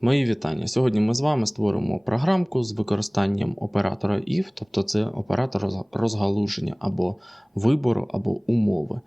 Мої вітання. Сьогодні ми з вами створимо програмку з використанням оператора if, тобто це оператор розгалуження або вибору, або умови.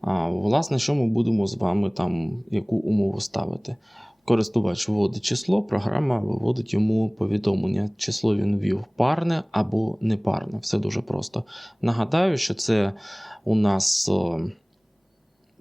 А, власне, що ми будемо з вами там, яку умову ставити? Користувач вводить число, програма виводить йому повідомлення. Число він ввів парне або непарне. Все дуже просто. Нагадаю, що це у нас.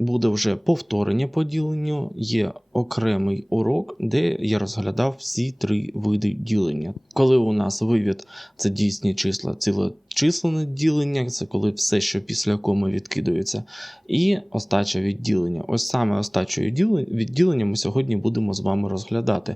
Буде вже повторення по діленню, є окремий урок, де я розглядав всі три види ділення. Коли у нас вивід це дійсні числа, цілочисленне ділення, це коли все, що після коми відкидується, і остача відділення. Ось саме остачою відділення ми сьогодні будемо з вами розглядати.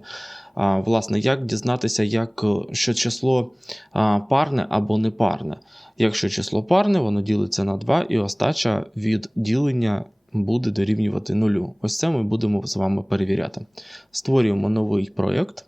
А, власне, як дізнатися, як, що число а, парне або непарне. Якщо число парне, воно ділиться на 2, і остача від ділення буде дорівнювати нулю. Ось це ми будемо з вами перевіряти. Створюємо новий проєкт.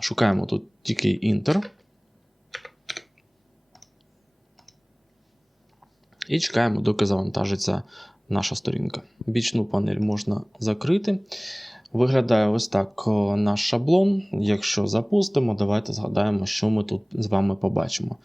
Шукаємо тут тільки Enter. І чекаємо, доки завантажиться наша сторінка. Бічну панель можна закрити. Виглядає ось так наш шаблон. Якщо запустимо, давайте згадаємо, що ми тут з вами побачимо.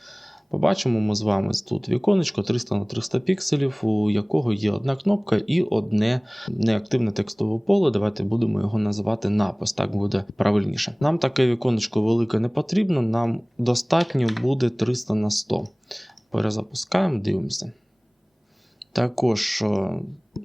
Побачимо ми з вами тут віконечко 300 на 300 пікселів, у якого є одна кнопка і одне неактивне текстове поле. Давайте будемо його називати напис, так буде правильніше. Нам таке віконечко велике не потрібно, нам достатньо буде 300 на 100. Перезапускаємо, дивимося. Також е,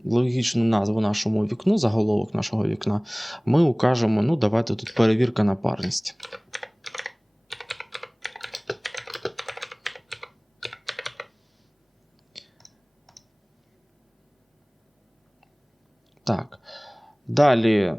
логічну назву нашому вікну, заголовок нашого вікна, ми укажемо, ну давайте тут перевірка на парність. Так. Далі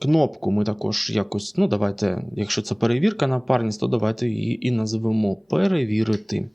кнопку ми також якось, ну давайте, якщо це перевірка на парність, то давайте її і назвемо перевірити.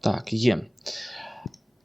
Так, є.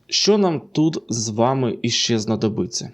Що нам тут з вами іще знадобиться?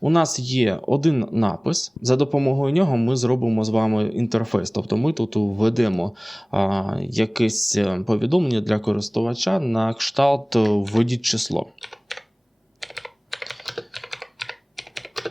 У нас є один напис. За допомогою нього ми зробимо з вами інтерфейс. Тобто ми тут введемо а, якесь е, повідомлення для користувача на кшталт е, введіть число.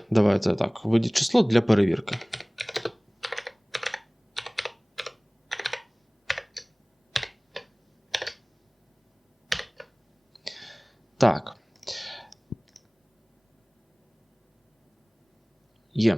Давайте так, введіть число для перевірки. Так. Є.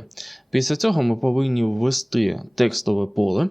Після цього ми повинні ввести текстове поле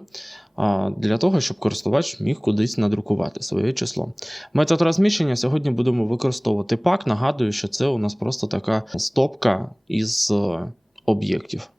для того, щоб користувач міг кудись надрукувати своє число. Метод розміщення сьогодні будемо використовувати пак. Нагадую, що це у нас просто така стопка із е, об'єктів.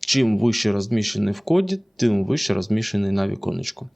Чим вище розміщений в коді, тим вище розміщений на віконечку.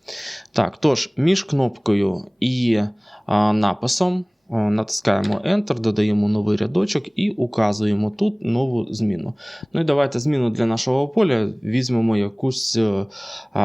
Так, тож, між кнопкою і а, написом натискаємо Enter, додаємо новий рядочок і указуємо тут нову зміну. Ну і давайте зміну для нашого поля візьмемо якусь е,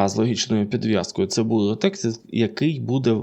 з логічною підв'язкою. Це буде текст, який буде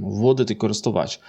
вводити користувач.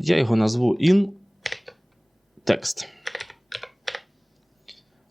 Я його назву in text.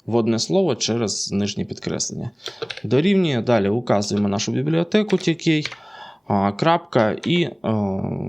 В одне слово через нижнє підкреслення. Дорівнює. Далі указуємо нашу бібліотеку TK, крапка і е,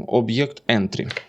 об'єкт entry.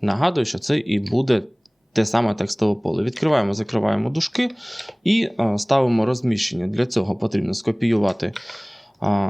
Нагадую, що це і буде те саме текстове поле. Відкриваємо, закриваємо дужки і е, ставимо розміщення. Для цього потрібно скопіювати е,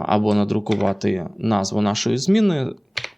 або надрукувати назву нашої зміни,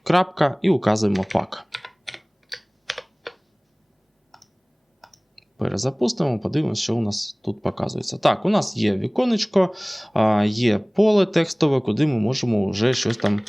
крапка, і указуємо пак. Перезапустимо, подивимося, що у нас тут показується. Так, у нас є віконечко, є поле текстове, куди ми можемо вже щось там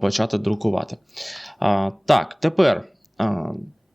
почати друкувати. Так, тепер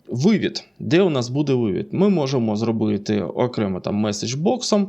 вивід. Де у нас буде вивід? Ми можемо зробити окремо там меседжбоксом,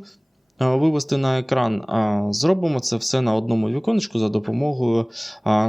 вивести на екран. Зробимо це все на одному віконечку за допомогою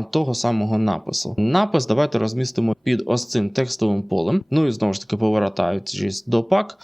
того самого напису. Напис давайте розмістимо під ось цим текстовим полем. Ну і знову ж таки повертаючись до пак,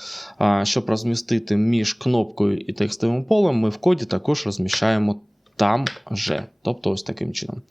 щоб розмістити між кнопкою і текстовим полем, ми в коді також розміщаємо там же. Тобто ось таким чином.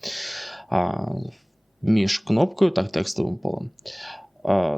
Між кнопкою та текстовим полем.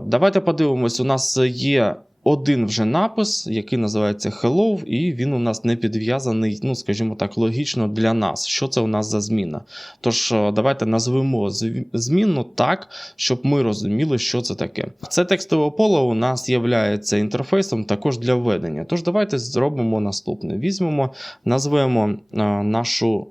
Давайте подивимось, у нас є один вже напис, який називається Hello, і він у нас не підв'язаний, ну, скажімо так, логічно для нас. Що це у нас за зміна? Тож, давайте назвемо зв- змінну так, щоб ми розуміли, що це таке. Це текстове поле у нас є інтерфейсом також для введення. Тож, давайте зробимо наступне: візьмемо, назвемо нашу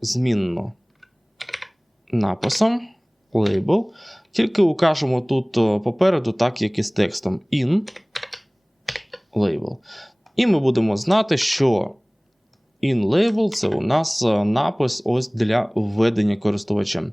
змінну написом label. Тільки укажемо тут попереду, так як і з текстом in label. І ми будемо знати, що in label це у нас е, напис ось для введення користувачем.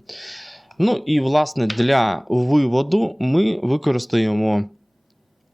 Ну і, власне, для виводу ми використаємо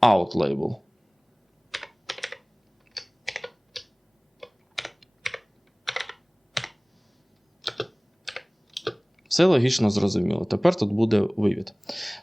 out Все логічно зрозуміло. Тепер тут буде вивід.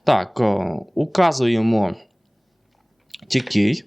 Так, указуємо tk,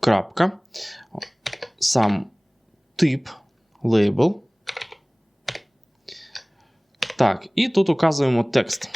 крапка, сам тип, лейбл. Так, і тут указуємо текст.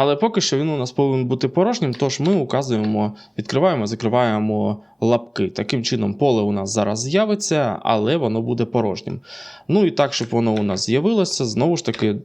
Але поки що він у нас повинен бути порожнім, тож ми указуємо, відкриваємо, закриваємо лапки. Таким чином, поле у нас зараз з'явиться, але воно буде порожнім. Ну і так, щоб воно у нас з'явилося, знову ж таки е,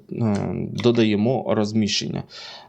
додаємо розміщення.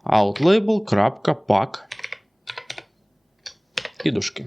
outlabel.pack і дужки.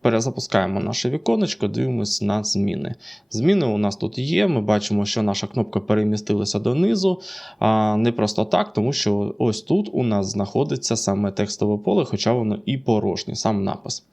Перезапускаємо наше віконечко, дивимося на зміни. Зміни у нас тут є. Ми бачимо, що наша кнопка перемістилася донизу. А не просто так, тому що ось тут у нас знаходиться саме текстове поле, хоча воно і порожнє, сам напис.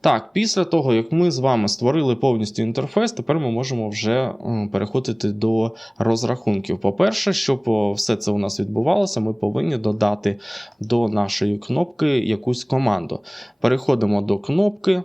Так, після того, як ми з вами створили повністю інтерфейс, тепер ми можемо вже переходити до розрахунків. По-перше, щоб все це у нас відбувалося, ми повинні додати до нашої кнопки якусь команду. Переходимо до кнопки,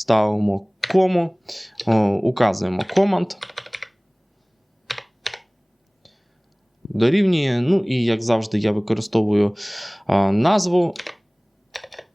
ставимо кому, указуємо команд. Дорівнює. Ну і як завжди, я використовую назву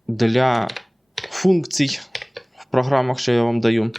для функцій в програмах, що я вам даю.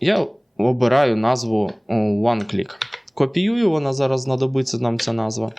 Я обираю назву OneClick. Копіюю, вона зараз знадобиться нам ця назва.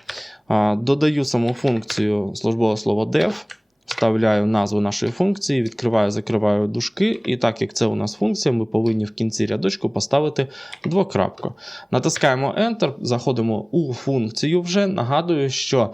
Додаю саму функцію службове слово dev, вставляю назву нашої функції, відкриваю, закриваю дужки. І так як це у нас функція, ми повинні в кінці рядочку поставити двокрапку. Натискаємо Enter, заходимо у функцію вже. Нагадую, що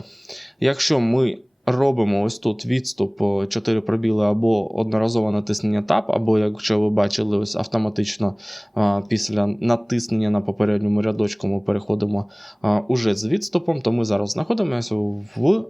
якщо ми робимо ось тут відступ 4 пробіли або одноразове натиснення Tab, або, якщо ви бачили, ось автоматично а, після натиснення на попередньому рядочку ми переходимо а, уже з відступом, то ми зараз знаходимося в,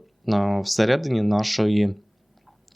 всередині нашої.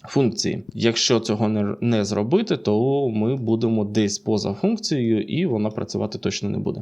Функції. Якщо цього не, зробити, то ми будемо десь поза функцією, і вона працювати точно не буде.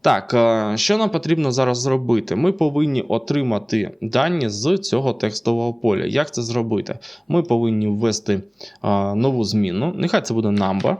Так, е, що нам потрібно зараз зробити? Ми повинні отримати дані з цього текстового поля. Як це зробити? Ми повинні ввести е, нову зміну. Нехай це буде number.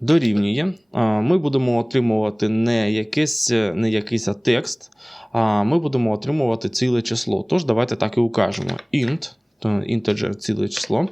Дорівнює. Е, Ми будемо отримувати не якийсь, не якийсь текст, а ми будемо отримувати ціле число. Тож, давайте так і укажемо. int, integer ціле число.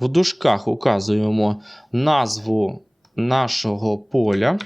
В дужках указуємо назву нашого поля.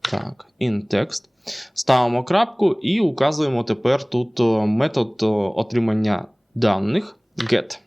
Так, in-text. Ставимо крапку і указуємо тепер тут метод отримання даних get.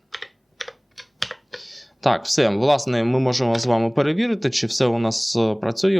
Так, все. Власне, ми можемо з вами перевірити, чи все у нас е, працює,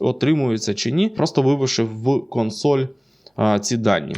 отримується чи ні. Просто вивівши в консоль а, ці дані.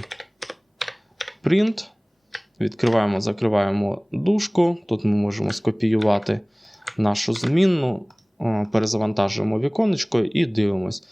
Print. Відкриваємо, закриваємо дужку. Тут ми можемо скопіювати нашу змінну, е, перезавантажуємо віконечко і дивимось.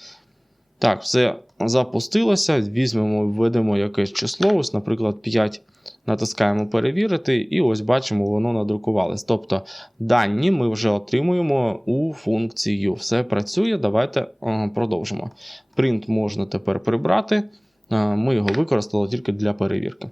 Так, все запустилося. Візьмемо, введемо якесь число, ось, наприклад, 5. Натискаємо перевірити, і ось бачимо, воно надрукувалось. Тобто дані ми вже отримуємо у функцію. Все працює. Давайте е, продовжимо. Print можна тепер прибрати. Е, Ми його використали тільки для перевірки.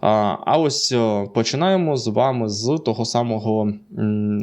А а ось е, починаємо з вами з того самого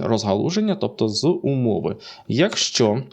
розгалуження, тобто з умови. Якщо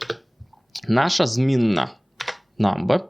наша змінна number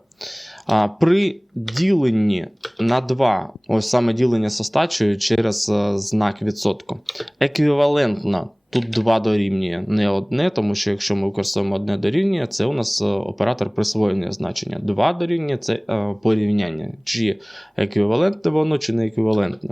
а, при діленні на 2, ось саме ділення з остачею через е, знак відсотку, еквівалентно тут 2 дорівнює не одне, тому що якщо ми використовуємо одне дорівнює, це у нас е, оператор присвоєння значення. 2 дорівнює це е, порівняння, чи еквівалентне воно, чи не еквівалентне.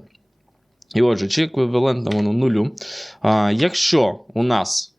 І отже, чи еквівалентне воно нулю. Якщо у нас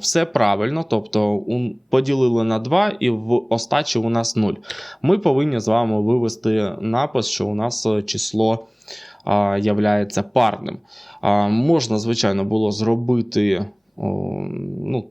все правильно, тобто поділили на 2 і в остачі у нас 0, ми повинні з вами вивести напис, що у нас е, число являється парним. Можна, звичайно, було зробити. Ну,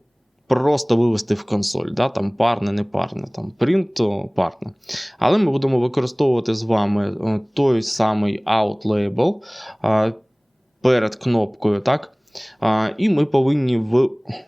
Просто вивести в консоль, да, там парне, не парне, там print, парне. Але ми будемо використовувати з вами е, той самий out label перед кнопкою, так? І ми повинні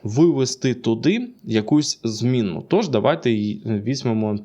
вивести туди якусь змінну. Тож, давайте візьмемо,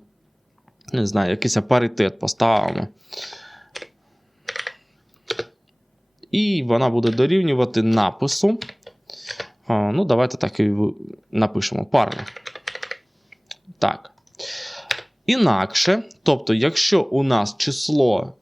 не знаю, якийсь паритет поставимо. І вона буде дорівнювати напису. Ну, давайте так і напишемо парне. Так. Інакше, тобто, якщо у нас число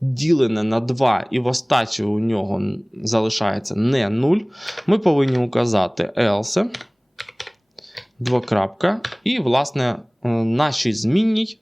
ділене на 2 і в остачі у нього залишається не 0, ми повинні указати else, двокрапка, і, власне, е, нашій змінній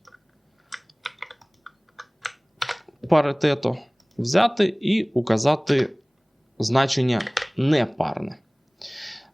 паритету взяти і указати значення непарне.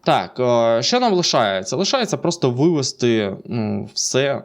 Так, е, що нам лишається? Лишається просто вивести все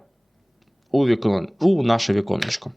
у, вікон... у наше віконечко.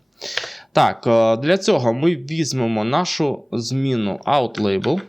Так, е, для цього ми візьмемо нашу зміну OutLabel.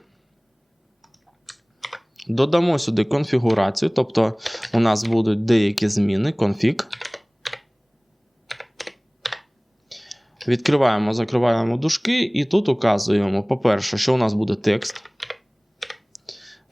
Додамо сюди конфігурацію, тобто у нас будуть деякі зміни, конфіг. Відкриваємо, закриваємо дужки, і тут указуємо, по-перше, що у нас буде текст.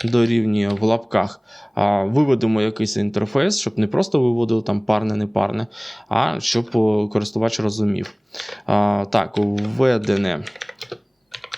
Дорівнює в лапках. А, Виведемо якийсь інтерфейс, щоб не просто виводили там парне, непарне, а щоб користувач розумів. А, Так, введене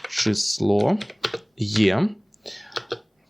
число є.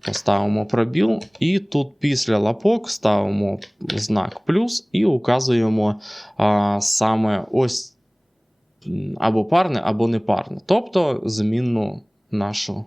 Поставимо пробіл, і тут після лапок ставимо знак плюс і указуємо а, саме ось або парне, або непарне. Тобто змінну нашу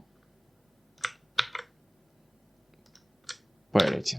parity.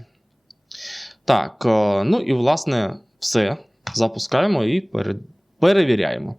Так, е, ну і власне все. Запускаємо і пере- перевіряємо.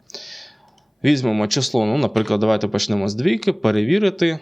Візьмемо число, ну, наприклад, давайте почнемо з двійки, перевірити,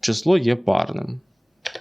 число є парним.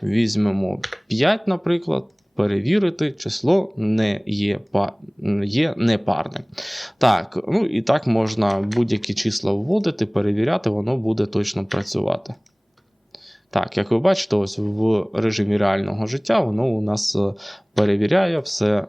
Візьмемо 5, наприклад, перевірити, число не є, па- є непарним. Так, ну і так можна будь-які числа вводити, перевіряти, воно буде точно працювати. Так, як ви бачите, ось в режимі реального життя воно у нас е, перевіряє, все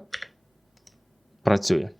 працює.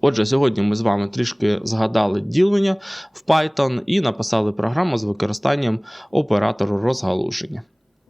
Отже, сьогодні ми з вами трішки згадали ділення в Python і написали програму з використанням оператору розгалуження.